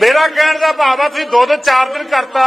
ਮੇਰਾ ਕਹਿਣ ਦਾ ਭਾਵ ਆ ਤੁਸੀਂ ਦੋ ਦੋ ਚਾਰ ਦਿਨ ਕਰਤਾ।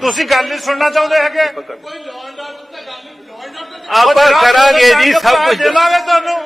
ਤੁਸੀਂ ਗੱਲ ਨਹੀਂ ਸੁਣਨਾ ਚਾਹੁੰਦੇ ਹੈਗੇ। ਆਪਾਂ ਕਰਾਂਗੇ ਜੀ ਸਭ ਕੁਝ। ਦੇਵਾਂਗੇ ਤੁਹਾਨੂੰ।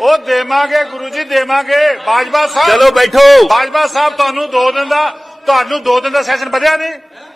ਉਹ ਦੇਵਾਂਗੇ ਗੁਰੂ ਜੀ ਦੇਵਾਂਗੇ। ਬਾਜਵਾ ਸਾਹਿਬ ਚਲੋ ਬੈਠੋ। ਬਾਜਵਾ ਸਾਹਿਬ ਤੁਹਾਨੂੰ ਦੋ ਦਿਨ ਦਾ ਤੁਹਾਨੂੰ ਦੋ ਦਿਨ ਦਾ ਸੈਸ਼ਨ ਵਧਿਆ ਨਹੀਂ?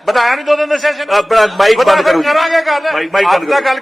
ਵਧਾਇਆ ਨਹੀਂ ਦੋ ਦਿਨ ਦਾ ਸੈਸ਼ਨ ਆਪਣਾ ਮਾਈਕ ਬੰਦ ਕਰੋ ਜੀ। ਕਰਾਂਗੇ ਗੱਲ। ਮਾਈਕ- ਬੰਦ ਦਾ ਕਰੋ। ਗੱਲ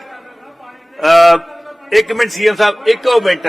ਇੱਕ ਮਿੰਟ ਸੀਐਮ ਸਾਹਿਬ ਇੱਕੋ ਮਿੰਟ।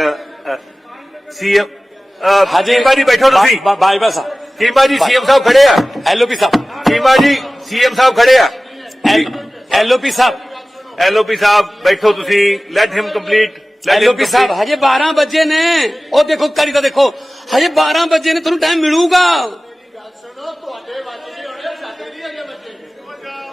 ਸੀਐਮ ਚੀਮਾ ਜੀ ਬੈਠੋ ਤੁਸੀਂ? ਬਾ- ਬਾਜਵਾ ਸਾਹਿਬ। ਚੀਮਾ ਜੀ ਸੀਐਮ ਸਾਹਿਬ ਖੜੇ ਆ? ਐਲਓਪੀ ਸਾਹਿਬ। ਚੀਮਾ ਜੀ ਸੀਐਮ ਸਾਹਿਬ ਖੜੇ ਆ? ਐਲਓਪੀ ਸਾਹਿਬ। ਐਲਓਪੀ ਸਾਹਿਬ ਬੈਠੋ ਤੁਸੀਂ। ਲੈਟ ਹਿਮ ਕੰਪਲੀਟ ਐਲਓਪੀ ਸਾਹਿਬ ਹਜੇ 12 ਵਜੇ ਨੇ। ਉਹ ਦੇਖੋ ਕਰੀ ਤਾਂ ਦੇਖੋ। ਹਜੇ 12 ਵਜੇ ਨੇ ਤੁਹਾਨੂੰ ਟਾਈਮ ਮਿਲੂਗਾ।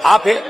ਆ ਫਿਰ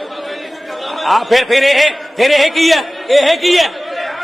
ਆ ਫਿਰ ਫਿਰ ਇਹ ਫਿਰ ਇਹ ਕੀ ਹੈ? ਇਹ ਕੀ ਹੈ?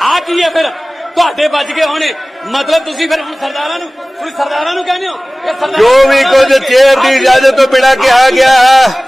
ਆ ਕੀ ਹੈ ਫਿਰ? ਤੁਹਾਡੇ ਵੱਜ ਗਏ ਹੋਣੇ। ਮਤਲਬ ਤੁਸੀਂ ਫਿਰ ਹੁਣ ਸਰਦਾਰਾਂ ਨੂੰ ਤੁਸੀਂ ਸਰਦਾਰਾਂ ਨੂੰ ਕਹਿੰਦੇ ਹੋ? ਇਹ ਜੋ ਵੀ ਕੁਝ ਚੇਅਰ ਦੀ ਇਜਾਜ਼ਤ ਤੋਂ ਬਿਨਾਂ ਕਿਹਾ ਗਿਆ ਹੈ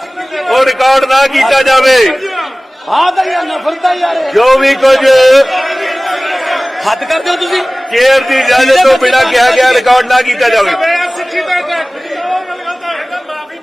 ਉਹ ਰਿਕਾਰਡ ਨਾ ਕੀਤਾ ਜਾਵੇ। ਆ ਤਾਂ ਯਾਰ ਨਫ਼ਰਤ ਹੈ ਯਾਰ। ਇਹ। ਜੋ ਵੀ ਕੁਝ ਹੱਦ ਕਰਦੇ ਹੋ ਤੁਸੀਂ? ਚੇਅਰ ਦੀ ਇਜਾਜ਼ਤ ਤੋਂ ਬਿਨਾਂ ਕਿਹਾ ਗਿਆ ਰਿਕਾਰਡ ਨਾ ਕੀਤਾ ਜਾਵੇ। ਇਹ ਸਿੱਖੀ ਦਾ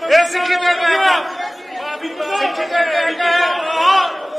ਇਹ ਸਿੱਖੀ ਦਾ ਅਟੈਕ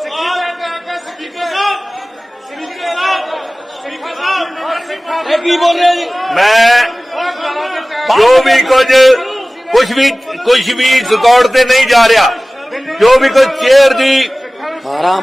ਸਿੱਖੀ ਦਾ ਅਟੈਕ ਹੈ ਸਿੱਖੀ ਦਾ ਅਟੈਕ ਹੈ ਸਪੀਕਰ ਇਹ ਕੀ ਬੋਲ ਰਹੇ ਹੋ ਜੀ ਮੈਂ ਜੋ ਵੀ ਕੁਝ ਕੁਝ ਵੀ ਕੁਝ ਵੀ ਰਿਕਾਰਡ ਤੇ ਨਹੀਂ ਜਾ ਰਿਹਾ ਜੋ ਵੀ ਕੁਝ ਚੇਅਰ ਦੀ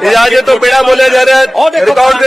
ਇਜਾਜ਼ਤ ਤੋਂ ਬਿਨਾਂ ਬੋਲਿਆ ਜਾ ਰਿਹਾ ਉਹ ਹੈ ਦੇਖੋ ਰਿਕਾਰਡ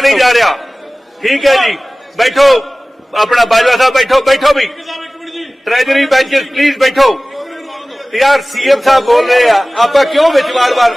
ਤੇ ਨਹੀਂ ਜਾ ਰਿਹਾ ਠੀਕ ਹੈ ਜੀ ਬੈਠੋ ਆਪਣਾ ਬਾਜਵਾ ਸਾਹਿਬ ਬੈਠੋ ਬੈਠੋ ਵੀ ਟ੍ਰੈਜਰੀ ਬੈਂਚਸ ਪਲੀਜ਼ ਬੈਠੋ ਯਾਰ ਸੀਐਮ ਸਾਹਿਬ ਬੋਲ ਰਹੇ ਆ ਆਪਾਂ ਕਿਉਂ ਵਿੱਚ ਵਾਰ-ਵਾਰ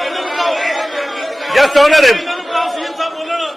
ਜਸਟ ਆਨਰ ਹਿਮ ਸੀਐਮ ਸਾਹਿਬ ਬੋਲਣ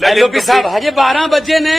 ਦੇ ਦੀ ਦੀ ਦੀ ਐਲਓਪੀ ਸਾਹਿਬ ਹਜੇ 12 ਵਜੇ ਨੇ।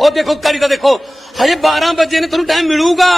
ਉਹ ਦੇਖੋ ਕਰੀ ਤਾਂ ਦੇਖੋ। ਹਜੇ 12 ਵਜੇ ਨੇ ਤੁਹਾਨੂੰ ਟਾਈਮ ਮਿਲੂਗਾ।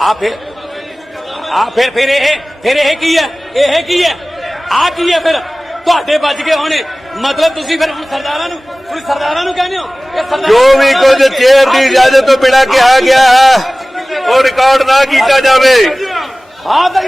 ਆ ਫਿਰ ਆ ਫਿਰ ਫਿਰ ਇਹ ਫਿਰ ਇਹ ਕੀ ਹੈ? ਇਹ ਕੀ ਹੈ? ਆ ਕੀ ਹੈ ਫਿਰ? ਤੁਹਾਡੇ ਵੱਜ ਗਏ ਹੋਣੇ। ਮਤਲਬ ਤੁਸੀਂ ਫਿਰ ਹੁਣ ਸਰਦਾਰਾਂ ਨੂੰ ਤੁਸੀਂ ਸਰਦਾਰਾਂ ਨੂੰ ਕਹਿੰਦੇ ਹੋ? ਜੋ ਵੀ ਕੁਝ ਚੇਅਰ ਦੀ ਇਜਾਜ਼ਤ ਤੋਂ ਬਿਨਾਂ ਕਿਹਾ ਗਿਆ ਹੈ ਉਹ ਰਿਕਾਰਡ ਨਾ ਕੀਤਾ ਜਾਵੇ। ਆ ਤਾਂ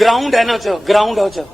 ਗਰਾਊਂਡ ਹੈ ਨਾ ਚ ਗਰਾਊਂਡ ਹੈ ਚ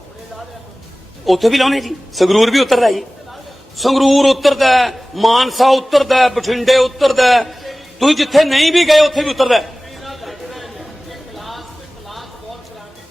ਉੱਥੇ ਵੀ ਲਾਉਣੇ ਜੀ। ਸੰਗਰੂਰ ਵੀ ਉਤਰਦਾ ਜੀ। ਸੰਗਰੂਰ ਉਤਰਦਾ ਮਾਨਸਾ ਉਤਰਦਾ ਬਠਿੰਡੇ ਉਤਰਦਾ ਤੁਸੀਂ ਜਿੱਥੇ ਨਹੀਂ ਵੀ ਗਏ, ਉੱਥੇ ਵੀ ਉਤਰਦਾ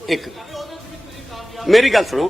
ਇੱਕ ਮੇਰੀ ਗੱਲ ਸੁਣੋ।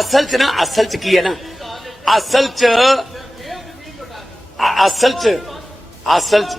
ਅਸਲ ਚ ਨਾ, ਅਸਲ ਚ ਕੀ ਹੈ ਨਾ? ਅਸਲ ਚ ਅਸਲ ਚ ਅਸਲ ਚ,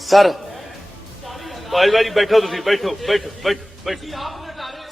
ਸਰ। ਬਾਜਵਾ ਜੀ, ਬੈਠੋ ਤੁਸੀਂ, ਬੈਠੋ ਬੈਠੋ ਬੈਠੋ ਬੈਠੋ।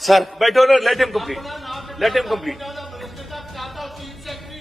ਸਰ ਬੈਠੋ ਨਾ let him complete let him complete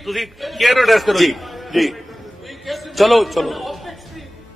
ਤੁਸੀਂ ਕੇਅਰ ਐਡਰੈਸ ਕਰੋ ਜੀ۔ ਜੀ ਚਲੋ ਚਲੋ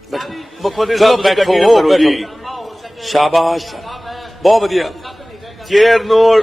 ਬੈਠੋ ਮੁੱਖ ਮੰਤਰੀ ਚਲੋ ਸਾਹਿਬ ਤੁਸੀਂ ਬੈਠੋ, ਕੰਟੀਨਿਊ ਕਰੋ ਜੀ ਸ਼ਾਬਾਸ਼ ਬਹੁਤ ਵਧੀਆ ਚੇਅਰ ਨੂੰ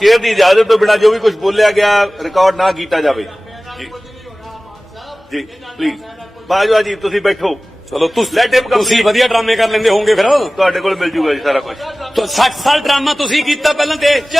ਚੇਅਰ ਦੀ ਇਜਾਜ਼ਤ ਤੋਂ ਬਿਨਾਂ ਜੋ ਵੀ ਕੁਝ ਬੋਲਿਆ ਗਿਆ ਰਿਕਾਰਡ ਨਾ ਕੀਤਾ ਜਾਵੇ ਜੀ ਜੀ ਪਲੀਜ਼ ਬਾਜਵਾ ਜੀ ਤੁਸੀਂ ਬੈਠੋ ਚਲੋ ਤੁਸੀਂ. ਤੁਸੀਂ ਵਧੀਆ ਡਰਾਮੇ ਕਰ ਲੈਂਦੇ ਹੋਵੋਗੇ ਫਿਰ। ਤੁਹਾਡੇ ਕੋਲ ਮਿਲ ਜੂਗਾ ਜੀ ਸਾਰਾ ਕੁਝ ਤੋ 60 ਸਾਲ ਡਰਾਮਾ ਤੁਸੀਂ ਕੀਤਾ ਪਹਿਲਾਂ ਦੇਸ਼ 'ਚ?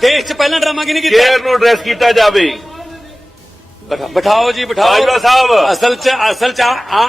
ਦੇਸ਼ 'ਚ ਪਹਿਲਾਂ ਡਰਾਮਾ ਕਿਹਨੇ ਕੀਤਾ? ਚੇਅਰ ਨੂੰ ਐਡਰੈਸ ਕੀਤਾ ਜਾਵੇ। ਬਿਠਾ- ਬਿਠਾਓ ਜੀ ਬਿਠਾਓ। ਬਾਜਵਾ ਸਾਹਿਬ। ਅਸਲ 'ਚ ਅਸਲ 'ਚ ਆ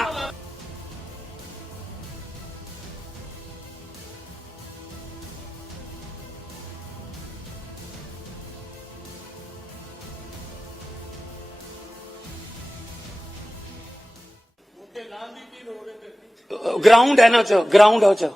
ਗਰਾਊਂਡ ਹੈ ਨਾ ਚ ਗਰਾਊਂਡ ਹੈ ਚ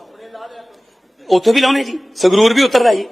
ਉੱਥੇ ਵੀ ਲਾਉਣੇ ਜੀ, ਸੰਗਰੂਰ ਵੀ ਉਤਰਦਾ ਜੀ।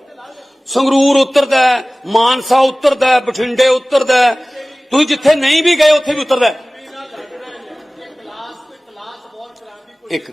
ਸੰਗਰੂਰ ਉਤਰਦਾ ਮਾਨਸਾ ਉਤਰਦਾ ਬਠਿੰਡੇ ਉਤਰਦਾ ਤੁਸੀਂ ਜਿੱਥੇ ਨਹੀਂ ਵੀ ਗਏ, ਉੱਥੇ ਵੀ ਉਤਰਦਾ ਇੱਕ,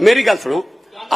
ਮੇਰੀ ਗੱਲ ਸੁਣੋ,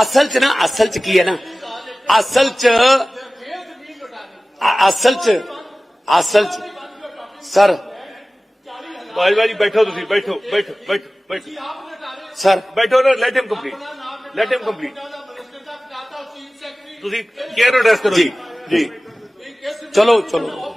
ਅਸਲ ਚ ਨਾ, ਅਸਲ ਚ ਕੀ ਹੈ ਨਾ, ਅਸਲ ਚ ਅਸਲ ਚ ਅਸਲ ਚ, ਸਰ। ਬਾਜਵਾ ਜੀ, ਬੈਠੋ ਤੁਸੀਂ, ਬੈਠੋ ਬੈਠੋ ਬੈਠੋ ਬੈਠੋ। ਸਰ। ਬੈਠੋ ਨਾ let him complete let him complete ਤੁਸੀਂ ਕੇਅਰ ਐਡਰੈਸ ਕਰੋ। ਜੀ ਜੀ। ਚਲੋ ਚਲੋ।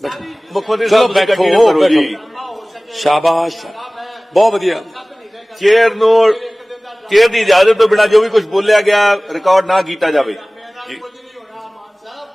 ਬੈਠੋ। ਮੁੱਖ ਮੰਤਰੀ ਸਾਹਿਬ ਬੈਠੋ, ਜੀ। ਸ਼ਾਬਾਸ਼। ਬਹੁਤ ਵਧੀਆ। ਚੇਅਰ ਨੂੰ ਚੇਅਰ ਦੀ ਇਜਾਜ਼ਤ ਤੋਂ ਬਿਨਾਂ ਜੋ ਵੀ ਕੁਝ ਬੋਲਿਆ ਗਿਆ ਰਿਕਾਰਡ ਨਾ ਕੀਤਾ ਜਾਵੇ। ਜੀ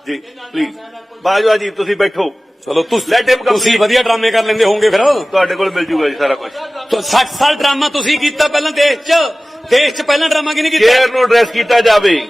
ਜੀ ਪਲੀਜ਼ ਬਾਜਵਾ ਜੀ ਤੁਸੀਂ ਬੈਠੋ। ਚਲੋ ਤੁਸੀਂ. ਤੁਸੀਂ ਵਧੀਆ ਡਰਾਮੇ ਕਰ ਲੈਂਦੇ ਹੋਵੋਗੇ ਫਿਰ। ਤੁਹਾਡੇ ਕੋਲ ਮਿਲ ਜੂਗਾ ਜੀ ਸਾਰਾ ਕੁਝ ਤੋ 60 ਸਾਲ ਡਰਾਮਾ ਤੁਸੀਂ ਕੀਤਾ ਪਹਿਲਾਂ ਦੇਸ਼ 'ਚ। ਦੇਸ਼ 'ਚ ਪਹਿਲਾਂ ਡਰਾਮਾ ਕਿਹਨੇ ਕੀਤਾ? ਚੇਅਰ ਨੂੰ ਐਡਰੈਸ ਕੀਤਾ ਜਾਵੇ।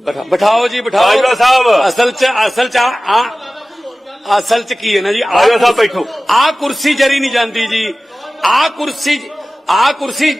ਬਿਠਾ- ਬਿਠਾਓ ਜੀ ਬਿਠਾਓ। ਬਾਜਵਾ ਸਾਹਿਬ। ਅਸਲ 'ਚ ਅਸਲ 'ਚ ਆ ਆ- ਅਸਲ 'ਚ ਕੀ ਹੈ ਨਾ ਜੀ? ਬਾਜਵਾ ਸਾਹਿਬ ਬੈਠੋ। ਆਹ ਕੁਰਸੀ ਜਰੀ ਨਹੀਂ ਜਾਂਦੀ ਜੀ। ਆਹ ਕੁਰਸੀ ਆਹ ਕੁਰਸੀ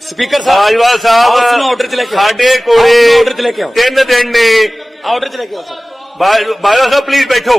ਸਪੀਕਰ ਸਾਹਿਬ। ਬਾਜਵਾ ਹਾਊਸ ਨੂੰ ਆਰਡਰ 'ਚ ਲੈ ਸਾਹਿਬ ਕੇ। ਸਾਡੇ ਕੋਲੇ ਆਰਡਰ 'ਚ ਲੈ ਕੇ ਆਓ। ਤਿੰਨ ਦਿਨ ਨੇ। ਆਰਡਰ 'ਚ ਲੈ ਕੇ ਆਓ ਸਰ। ਬਾਜਵਾ ਸਾਹਿਬ ਪਲੀਜ਼ ਬੈਠੋ।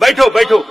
ਬੈਠੋ ਬੈਠੋ।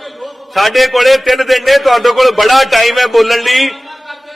ਸਾਡੇ ਕੋਲੇ ਤਿੰਨ ਦਿਨ ਨੇ, ਤੁਹਾਡੇ ਕੋਲ ਬੜਾ ਟਾਈਮ ਹੈ ਬੋਲਣ ਲਈ।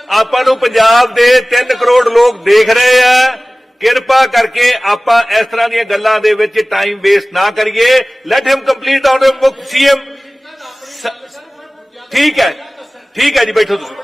ਆਪਾਂ ਨੂੰ ਪੰਜਾਬ ਦੇ 3 ਕਰੋੜ ਲੋਕ ਦੇਖ ਰਹੇ ਆ। ਕਿਰਪਾ ਕਰਕੇ ਆਪਾਂ ਇਸ ਤਰ੍ਹਾਂ ਦੀਆਂ ਗੱਲਾਂ ਦੇ ਵਿੱਚ ਟਾਈਮ ਵੇਸਟ ਨਾ ਕਰੀਏ। ਲੈਟ ਹਿਮ ਕੰਪਲੀਟ ਆਨ ਮੁੱਖ ਸੀਐਮ ਠੀਕ ਹੈ। ਠੀਕ ਹੈ ਜੀ, ਬੈਠੋ ਤੁਸੀਂ।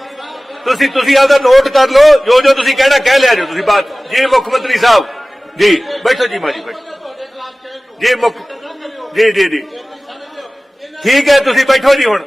ਤੁਸੀਂ ਤੁਸੀਂ ਆਪਦਾ ਨੋਟ ਕਰ ਲਓ। ਜੋ ਜੋ ਤੁਸੀਂ ਕਹਿਣਾ, ਕਹਿ ਲਿਆ ਜੋ ਤੁਸੀਂ ਬਾਤ ਜੀ, ਮੁੱਖ ਮੰਤਰੀ ਸਾਹਿਬ। ਜੀ, ਬੈਠੋ ਜੀ ਮਾਜੀ, ਬੈਠੋ। ਜੀ, ਮੁੱਖ ਜੀ ਜੀ ਜੀ। ਠੀਕ ਹੈ ਤੁਸੀਂ ਬੈਠੋ ਜੀ ਹੁਣ।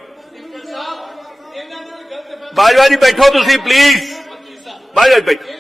ਬਾਜਵਾ ਜੀ ਬੈਠੋ ਤੁਸੀਂ ਪਲੀਜ਼ ਬਾਜਵਾ ਜੀ ਬੈਠੋ।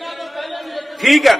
ਠੀਕ ਹੈ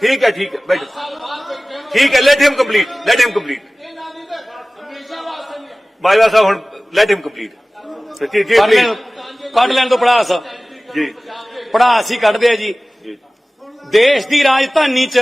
ਠੀਕ ਹੈ ਠੀਕ ਹੈ ਬੈਠੋ। ਠੀਕ ਹੈ let him complete let him complete Bajwa ਸਾਹਿਬ ਹੁਣ ਲੈਟ ਹਿਮ ਕੰਪਲੀਟ ਜੀ ਜੀ ਕੱਢ ਲੈਣ please। ਕੱਢ ਲੈਣ ਤੋਂ ਪੜਾਸ ਜੀ। ਪੜਾਸ ਹੀ ਕੱਢਦੇ ਆ ਜੀ। ਦੇਸ਼ ਦੀ ਰਾਜਧਾਨੀ 'ਚ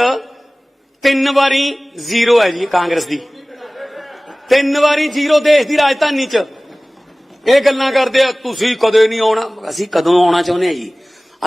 ਤਿੰਨ ਵਾਰੀ ਜ਼ੀਰੋ ਹੈ ਜੀ ਕਾਂਗਰਸ ਦੀ। ਤਿੰਨ ਵਾਰੀ ਜ਼ੀਰੋ ਦੇਸ਼ ਦੀ ਰਾਜਧਾਨੀ 'ਚ। ਇਹ ਗੱਲਾਂ ਕਰਦੇ ਆ, ਤੁਸੀਂ ਕਦੇ ਨਹੀਂ ਆਉਣਾ। ਅਸੀਂ ਕਦੋਂ ਆਉਣਾ ਚਾਹੁੰਦੇ ਆ ਜੀ?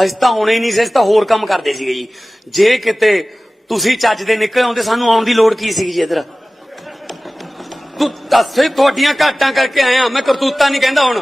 ਅਸੀਂ ਤਾਂ ਆਉਣਾ ਹੀ ਨਹੀਂ ਸੀ, ਅਸੀਂ ਤਾਂ ਹੋਰ ਕੰਮ ਕਰਦੇ ਸੀਗੇ ਜੀ। ਜੇ ਕਿਤੇ ਤੁਸੀਂ ਚੱਜ ਦੇ ਨਿਕਲ ਆਉਂਦੇ, ਸਾਨੂੰ ਆਉਣ ਦੀ ਲੋੜ ਕੀ ਸੀ ਜੀ ਇਧਰ? ਤੂੰ ਦੱਸੇ, ਤੁਹਾਡੀਆਂ ਘਾਟਾਂ ਕਰਕੇ ਆਇਆ, ਮੈਂ ਕਰਤੂਤਾ ਨਹੀਂ ਕਹਿੰਦਾ ਹੁਣ।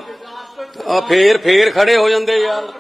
ਆ, ਫੇਰ ਫੇਰ ਖੜੇ ਹੋ ਜਾਂਦੇ ਯਾਰ।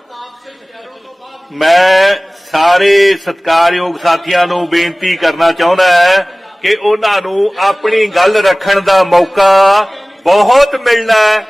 ਮੈਂ ਸਾਰੇ ਸਤਿਕਾਰਯੋਗ ਸਾਥੀਆਂ ਨੂੰ ਬੇਨਤੀ ਕਰਨਾ ਚਾਹੁੰਦਾ ਹੈ ਕਿ ਉਹਨਾਂ ਨੂੰ ਆਪਣੀ ਗੱਲ ਰੱਖਣ ਦਾ ਮੌਕਾ ਬਹੁਤ ਮਿਲਣਾ ਹੈ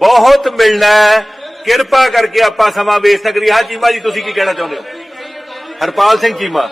ਬਹੁਤ ਮਿਲਣਾ ਹੈ। ਕਿਰਪਾ ਕਰਕੇ ਆਪਾਂ ਸਮਾਂ ਨਾ ਕਰੀਏ ਹਾਂ। ਚੀਮਾ ਜੀ ਤੁਸੀਂ ਕੀ ਕਹਿਣਾ ਚਾਹੁੰਦੇ ਹੋ? ਹਰਪਾਲ ਸਿੰਘ ਚੀਮਾ।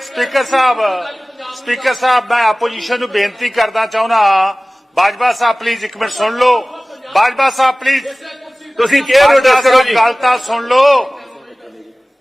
ਸਪੀਕਰ ਸਾਹਿਬ ਸਪੀਕਰ ਸਾਹਿਬ ਮੈਂ ਆਪੋਜੀਸ਼ਨ ਨੂੰ ਬੇਨਤੀ ਕਰਨਾ ਚਾਹੁੰਦਾ ਬਾਜਵਾ ਸਾਹਿਬ ਪਲੀਜ਼ ਇੱਕ ਮਿੰਟ ਸੁਣ ਲਓ। ਬਾਜਵਾ ਸਾਹਿਬ ਪਲੀਜ਼ ਤੁਸੀਂ ਚੇਅਰ ਅਡਰੈਸ ਕਰੋ ਜੀ? ਗੱਲ ਤਾਂ ਸੁਣ ਲਓ।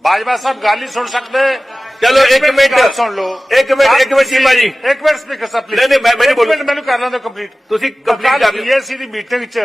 ਬਾਜਵਾ ਸਾਹਿਬ ਗੱਲ ਹੀ ਸੁਣ ਸਕਦੇ? ਚਲੋ, ਇੱਕ ਦੀ ਮਿੰਟ। ਗੱਲ ਸੁਣ ਲਓ। ਇੱਕ ਮਿੰਟ, ਇੱਕ ਮਿੰਟ ਚੀਮਾ ਜੀ। ਇੱਕ ਮਿੰਟ ਸਪੀਕਰ ਸਾਹਿਬ ਪਲੀਜ਼ ਨਹੀਂ, ਨਹੀਂ, ਮੈਂ- ਮੈਨੂੰ ਬੋਲੋ। ਮੈਨੂੰ ਕਰ ਲੈਣ ਦਿਓ ਕੰਪਲੀਟ ਤੁਸੀਂ complete ਕਰ ਲਿਓ। ਬੀਐਸਸੀ ਦੀ ਮੀਟਿੰਗ 'ਚ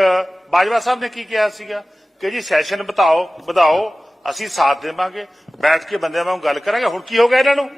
ਬਾਜਵਾ ਸਾਹਿਬ ਨੇ ਕੀ ਕਿਹਾ ਸੀਗਾ? ਕਿ ਜੀ ਸੈਸ਼ਨ ਬਤਾਓ ਵਧਾਓ ਅਸੀਂ ਸਾਥ ਦੇਵਾਂਗੇ। ਬੈਠ ਕੇ ਬੰਦਿਆਂ ਵਾਂਗ ਗੱਲ ਕਰਾਂਗੇ। ਹੁਣ ਕੀ ਹੋ ਗਿਆ ਇਹਨਾਂ ਨੂੰ?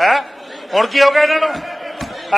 ਹੈ? ਹੁਣ ਕੀ ਹੋ ਗਿਆ ਇਹਨਾਂ ਨੂੰ?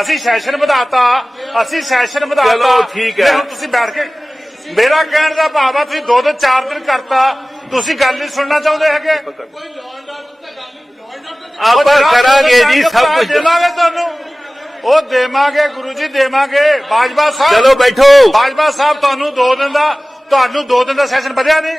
ਅਸੀਂ ਸੈਸ਼ਨ ਵਧਾਤਾ ਅਸੀਂ ਸੈਸ਼ਨ ਵਧਾਤਾ। ਚਲੋ, ਠੀਕ ਹੈ। ਹੁਣ ਤੁਸੀਂ ਬੈਠ ਕੇ ਮੇਰਾ ਕਹਿਣ ਦਾ ਭਾਵ ਆ ਤੁਸੀਂ ਦੋ ਦੋ ਚਾਰ ਦਿਨ ਕਰਤਾ। ਤੁਸੀਂ ਗੱਲ ਨਹੀਂ ਸੁਣਨਾ ਚਾਹੁੰਦੇ ਹੈਗੇ। ਆਪਾਂ ਕਰਾਂਗੇ ਜੀ ਸਭ ਕੁਝ। ਦੇਵਾਂਗੇ ਤੁਹਾਨੂੰ। ਉਹ ਦੇਵਾਂਗੇ ਗੁਰੂ ਜੀ ਦੇਵਾਂਗੇ। ਬਾਜਵਾ ਸਾਹਿਬ ਚਲੋ ਬੈਠੋ। ਬਾਜਵਾ ਸਾਹਿਬ ਤੁਹਾਨੂੰ ਦੋ ਦਿਨ ਦਾ ਤੁਹਾਨੂੰ ਦੋ ਦਿਨ ਦਾ ਸੈਸ਼ਨ ਵਧਿਆ ਨਹੀਂ?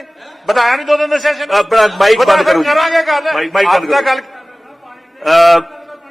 ਵਧਾਇਆ ਨਹੀਂ ਦੋ ਦਿਨ ਦਾ ਸੈਸ਼ਨ ਆਪਣਾ ਮਾਈਕ ਬੰਦ ਕਰੋ ਕਰਾਂਗੇ ਗੱਲ। ਮਾਈਕ- ਬੰਦ ਕਰੋ। ਗੱਲ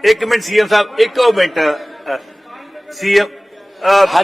ਇੱਕ ਮਿੰਟ ਸੀਐਮ ਸਾਹਿਬ ਇੱਕੋ ਮਿੰਟ। ਸੀਐਮ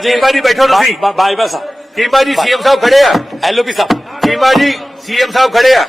ਚੀਮਾ ਜੀ ਬੈਠੋ ਤੁਸੀਂ। ਬਾਜਵਾ ਸਾਹਿਬ। ਚੀਮਾ ਜੀ ਸੀਐਮ ਸਾਹਿਬ ਖੜੇ ਆ। ਐਲਓਪੀ ਸਾਹਿਬ। ਚੀਮਾ ਜੀ ਸੀਐਮ ਸਾਹਿਬ ਖੜੇ ਆ।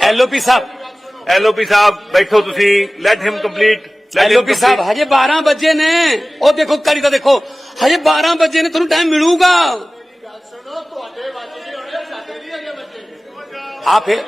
ਐਲਓਪੀ ਸਾਹਿਬ। ਐਲਓਪੀ ਸਾਹਿਬ ਬੈਠੋ ਤੁਸੀਂ। ਲੈਟ ਹਿਮ ਕੰਪਲੀਟ ਐਲਓਪੀ ਸਾਹਿਬ ਹਜੇ 12 ਵਜੇ ਨੇ। ਉਹ ਦੇਖੋ ਕਰੀ ਤਾਂ ਦੇਖੋ। ਹਜੇ 12 ਵਜੇ ਨੇ ਤੁਹਾਨੂੰ ਟਾਈਮ ਮਿਲੂਗਾ। ਆ ਫਿਰ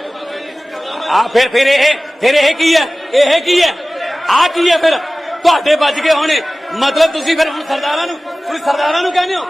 ਆ ਫਿਰ ਫਿਰ ਇਹ ਫਿਰ ਇਹ ਕੀ ਹੈ? ਇਹ ਕੀ ਹੈ? ਆ ਕੀ ਹੈ ਫਿਰ? ਤੁਹਾਡੇ ਵੱਜ ਗਏ ਹੋਣੇ। ਮਤਲਬ ਤੁਸੀਂ ਫਿਰ ਹੁਣ ਸਰਦਾਰਾਂ ਨੂੰ ਤੁਸੀਂ ਸਰਦਾਰਾਂ ਨੂੰ ਕਹਿੰਦੇ ਹੋ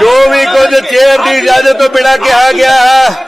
ਜੋ ਵੀ ਕੁਝ ਚੇਅਰ ਦੀ ਇਜਾਜ਼ਤ ਤੋਂ ਬਿਨਾਂ ਕਿਹਾ ਗਿਆ ਹੈ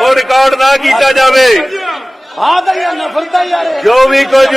ਉਹ ਰਿਕਾਰਡ ਨਾ ਕੀਤਾ ਜਾਵੇ। ਤਾਂ ਯਾਰ ਨਫ਼ਰਤ ਹੈ ਯਾਰ ਇਹ। ਜੋ ਵੀ ਕੁਝ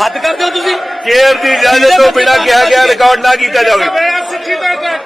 ਹੱਦ ਕਰਦੇ ਹੋ ਤੁਸੀਂ? ਚੇਅਰ ਦੀ ਇਜਾਜ਼ਤ ਤੋਂ ਬਿਨਾਂ ਕਿਹਾ ਗਿਆ ਰਿਕਾਰਡ ਨਾ ਕੀਤਾ ਜਾਵੇ। ਇਹ ਸਿੱਖੀ ਦਾ ਹੈ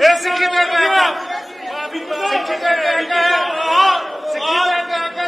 ਇਹ ਸਿੱਖੀ ਦਾ ਹੈ ਸਿੱਖੀ ਦਾ ਹੈ